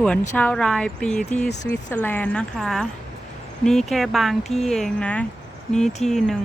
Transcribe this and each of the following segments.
สวนชาวรายปีที่สวิตเซอร์แลนด์นะคะ นี่แค่บางที่เองนะ นี่ที่หนึ่ง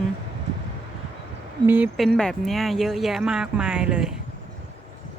มีเป็นแบบเนี้ยเยอะแยะมากมายเลย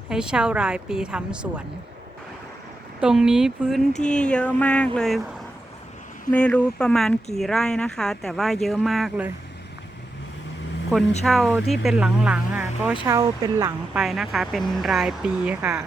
ให้เช่ารายปีทำสวน ตรงนี้พื้นที่เยอะมากเลย ไม่รู้ประมาณกี่ไร่นะคะ แต่ว่าเยอะมากเลย คนเช่าที่เป็นหลังๆอะก็เช่าเป็นหลังไปนะคะ เป็นรายปีค่ะ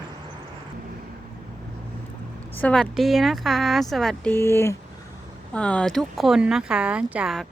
สวัสดีนะคะ สวัสดีทุกคนนะคะจาก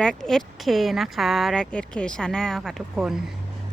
r a c SK นะคะ r a c SK Channel ค่ะทุกคน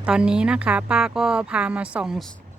ตอนนี้นะคะป้าก็พามาส่อง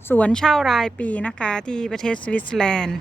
สวนเช่ารายปีนะคะที่ประเทศสวิตเซอร์แลนด์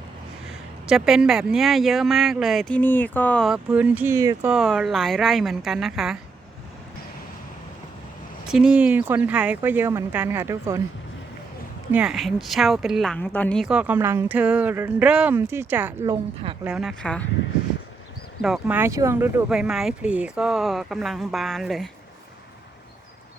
จะเป็นแบบเนี้ยเยอะมากเลยที่นี่ก็พื้นที่ก็หลายไร่เหมือนกันนะคะ ที่นี่คนไทยก็เยอะเหมือนกันค่ะทุกคน เนี่ยเห็นเช่าเป็นหลังตอนนี้ก็กำลังเธอเริ่มที่จะลงผักแล้วนะคะ ดอกไม้ช่วงฤดูใบไม้ผลิก็กำลังบานเลย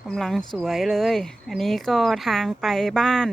กำลังสวยเลย อันนี้ก็ทางไปบ้าน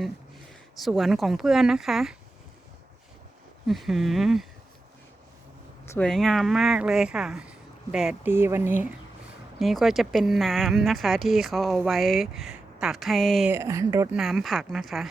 สวนของเพื่อนนะคะอือหือสวยงามมากเลยค่ะ แดดดีวันนี้ นี่ก็จะเป็นน้ำนะคะที่เขาเอาไว้ ตักให้รดน้ำผักนะคะ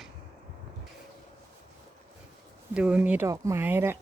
ดูมีดอกไม้ด้ว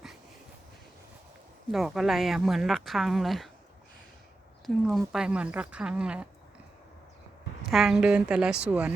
ดอกอะไรอะ เหมือนระฆังเลยซึ่งลงไปเหมือนระฆังเละทางเดินแต่ละสวน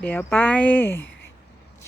เดี๋ยวไป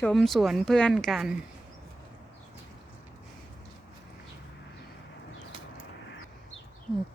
ชมสวนเพื่อนกัน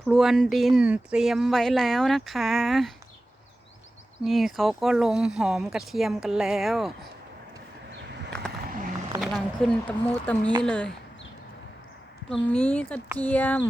พรวนดินเตรียมไว้แล้วนะคะ นี่เขาก็ลงหอมกระเทียมกันแล้วกำลังขึ้นตะมุตะมีเลย ตรงนี้กระเทียม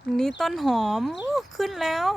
ตรงนี้ต้นหอมอู้ขึ้นแล้ว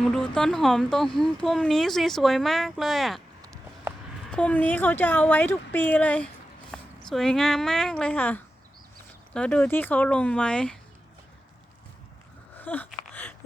มาดูต้นหอมตรงพุ่มนี้สิสวยมากเลยอะพุ่มนี้เขาจะเอาไว้ทุกปีเลย สวยงามมากเลยค่ะ แล้วดูที่เขาลงไว้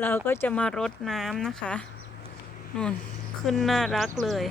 เราก็จะมารดน้ำนะคะนู่นขึ้นน่ารักเลย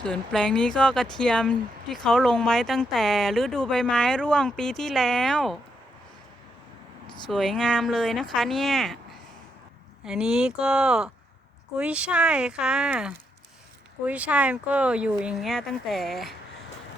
ส่วนแปลงนี้ก็กระเทียมที่เขาลงไว้ตั้งแต่ฤดูใบไม้ร่วงปีที่แล้ว สวยงามเลยนะคะเนี่ยอันนี้ก็กุ้ยช่ายค่ะ กุ้ยช่ายมันก็อยู่อย่างเงี้ยตั้งแต่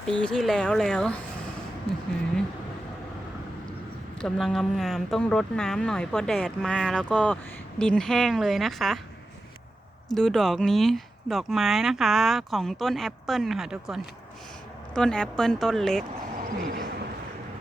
ปีที่แล้วแล้ว กำลังงามๆต้องรดน้ำหน่อยเพราะแดดมาแล้วก็ดินแห้งเลยนะคะ ดูดอกนี้ดอกไม้นะคะของต้นแอปเปิลค่ะทุกคน ต้นแอปเปิลต้นเล็ก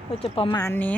ก็จะประมาณนี้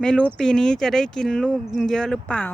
ไม่รู้ปีนี้จะได้กินลูกเยอะหรือเปล่า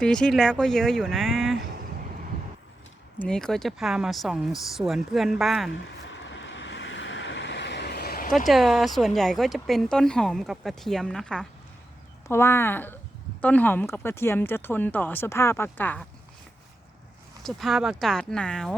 ปีที่แล้วก็เยอะอยู่นะ นี่ก็จะพามาส่องสวนเพื่อนบ้าน ก็เจอส่วนใหญ่ก็จะเป็นต้นหอมกับกระเทียมนะคะ เพราะว่าต้นหอมกับกระเทียมจะทนต่อสภาพอากาศ สภาพอากาศหนาว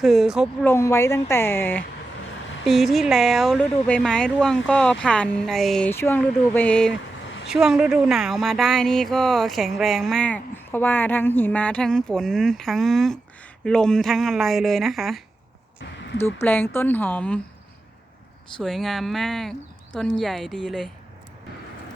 คือเขาลงไว้ตั้งแต่ปีที่แล้วฤดูใบไม้ร่วงก็ผ่านไอช่วงฤดูใบช่วงฤดูหนาวมาได้นี่ก็แข็งแรงมาก เพราะว่าทั้งหิมะทั้งฝนทั้งลมทั้งอะไรเลยนะคะ ดูแปลงต้นหอม สวยงามมาก ต้นใหญ่ดีเลย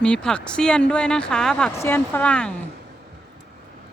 มีผักเสี้ยนด้วยนะคะ ผักเสี้ยนฝรั่ง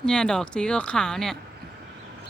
เนี่ยดอกสีขาวเนี่ย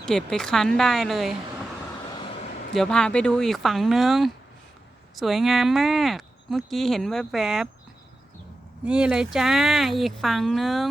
เก็บไปคั้นได้เลย เดี๋ยวพาไปดูอีกฝั่งนึง สวยงามมาก เมื่อกี้เห็นแวบๆ นี่เลยจ้า อีกฝั่งนึง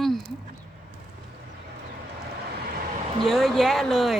เยอะแยะเลย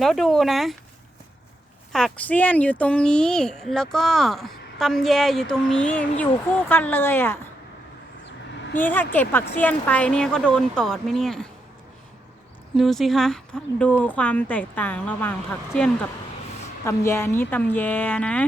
แล้วดูนะ ผักเสี้ยนอยู่ตรงนี้ แล้วก็ตำแยอยู่ตรงนี้อยู่คู่กันเลยอะ่ะ นี่ถ้าเก็บผักเสี้ยนไปเนี่ยก็โดนตอดไหมเนี่ย ดูสิคะ ดูความแตกต่างระหว่างผักเสี้ยนกับตำแยนนี้ตำแยนะ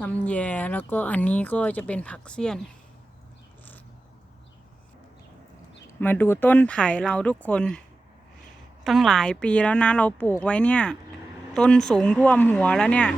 ตำแยแล้วก็อันนี้ก็จะเป็นผักเสี้ยน มาดูต้นไผ่เราทุกคน ตั้งหลายปีแล้วนะ เราปลูกไว้เนี่ย ต้นสูงท่วมหัวแล้วเนี่ย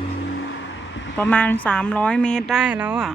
ประมาณสามร้อยเมตรได้แล้วอะ่ะ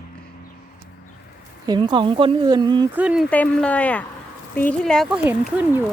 เห็นของคนอื่นขึ้นเต็มเลยอะ่ะ ปีที่แล้วก็เห็นขึ้นอยู่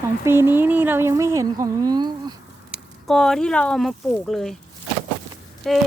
ของปีนี้นี่เรายังไม่เห็นของกอที่เราเอามาปลูกเลย เอ๊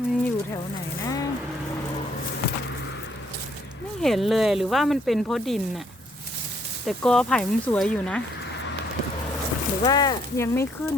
มันอยู่แถวไหนนะ ไม่เห็นเลยหรือว่ามันเป็นเพราะดินน่ะ แต่กอไผ่มันสวยอยู่นะ รือว่ายังไม่ขึ้น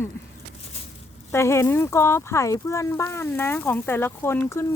แต่เห็นกอไผ่เพื่อนบ้านนะ ของแต่ละคนขึ้น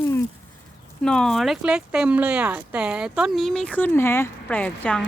หน่อเล็กๆเต็มเลยอะ่ะ แต่ต้นนี้ไม่ขึ้นแฮะ แปลกจัง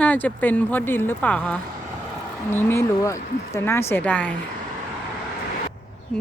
น่าจะเป็นเพราะดินหรือเปล่าคะอันนี้ไม่รู้อะแต่น่าเสียดาย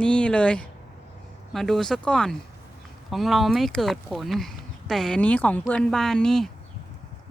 นี่เลย มาดูซะก่อน ของเราไม่เกิดผล แต่นนี้ของเพื่อนบ้านนี่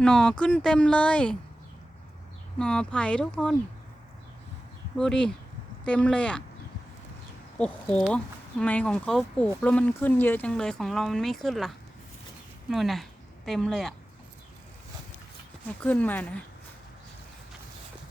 หน่อขึ้นเต็มเลย หน่อไผ่ทุกคน ดูดิ เต็มเลยอะ่ะ โอ้โหทำไมของเขาปลูกแล้วมันขึ้นเยอะจังเลยของเรามันไม่ขึ้นล่ะนู่นนะเต็มเลยอะ่ะมันขึ้นมานะ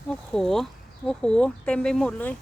โอ้โห โอ้โห เต็มไปหมดเลย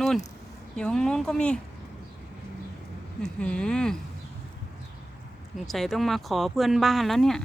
นู่น อยู่ข้างนู้นก็มี อือหือสงสัยต้องมาขอเพื่อนบ้านแล้วเนี่ย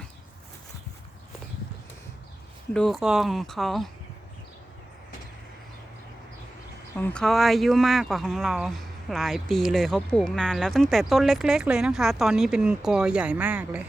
ดูกอของเขา ของเขาอายุมากกว่าของเราหลายปีเลยเขาปลูกนานแล้วตั้งแต่ต้นเล็ก ๆ เลยนะคะ ตอนนี้เป็นกอใหญ่มากเลย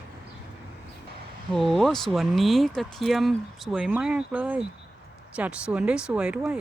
โหสวนนี้กระเทียมสวยมากเลย จัดสวนได้สวยด้วย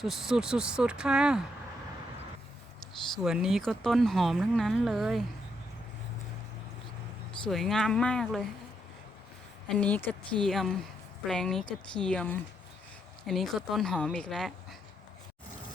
สุดสุดสุดสุดค่ะสวนนี้ก็ต้นหอมทั้งนั้นเลย สวยงามมากเลย อันนี้กระเทียม แปลงนี้กระเทียม อันนี้ก็ต้นหอมอีกแล้ว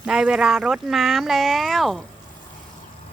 ได้เวลารดน้ำแล้ว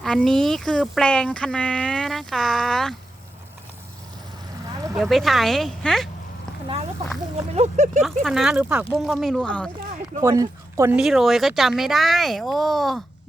อันนี้คือแปลงคะน้านะคะ เดี๋ยวไปถ่ายให้ฮะคณะแล้วผักบุ้งก็ไม่รู้อ๋อคะน้าหรือผักบุ้งก็ไม่รู้เอา ไม่ได้คนคนที่โรยก็จำไม่ได้ โอ้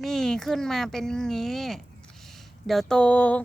นี่ขึ้นมาเป็นอย่างนี้ เดี๋ยวโต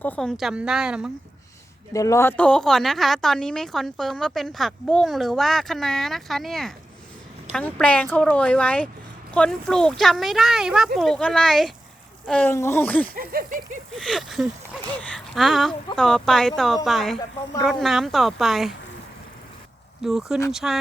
ก็คงจำได้แล้วมั้ง เดี๋ยวรอโตก่อนนะคะ ตอนนี้ไม่คอนเฟิร์มว่าเป็นผักบุ้งหรือว่าคะน้านะคะเนี่ย ทั้งแปลงเขาโรยไว้ คนปลูกจำไม่ได้ว่าปลูกอะไร เอองงอ้าวต่อไปต่อไป รดน้ำต่อไป ดูขึ้นใช่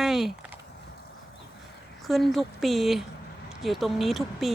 ขึ้นทุกปี อยู่ตรงนี้ทุกปี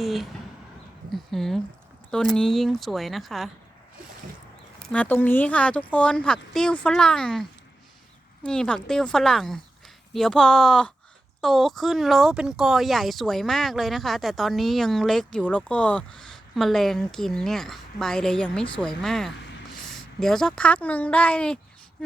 ต้นนี้ยิ่งสวยนะคะ มาตรงนี้ค่ะทุกคนผักติ้วฝรั่ง นี่ผักติ้วฝรั่ง เดี๋ยวพอโตขึ้นแล้วเป็นกอใหญ่สวยมากเลยนะคะ แต่ตอนนี้ยังเล็กอยู่แล้วก็มแมลงกินเนี่ย ใบเลยยังไม่สวยมาก เดี๋ยวสักพักหนึ่งได้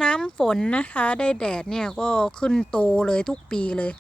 น้ำฝนนะคะ ได้แดดเนี่ยก็ขึ้นโตเลยทุกปีเลย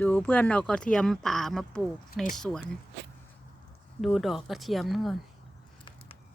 ดูเพื่อนเอากระเทียมป่ามาปลูกในสวน ดูดอกกระเทียมนั่นก่อน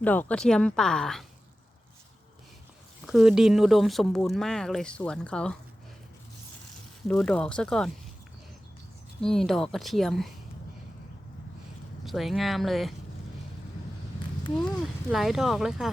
ดอกกระเทียมป่า คือดินอุดมสมบูรณ์มากเลยสวนเขา ดูดอกซะก่อน นี่ดอกกระเทียม สวยงามเลยหลายดอกเลยค่ะ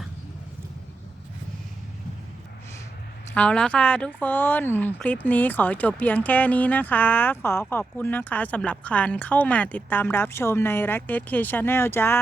เอาละค่ะทุกคนคลิปนี้ขอจบเพียงแค่นี้นะคะ ขอขอบคุณนะคะสำหรับการเข้ามาติดตามรับชมใน r a c k e t K Channel จ้า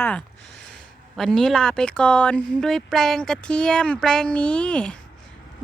วันนี้ลาไปก่อนด้วยแปลงกระเทียมแปลงนี้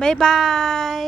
บ๊ายบาย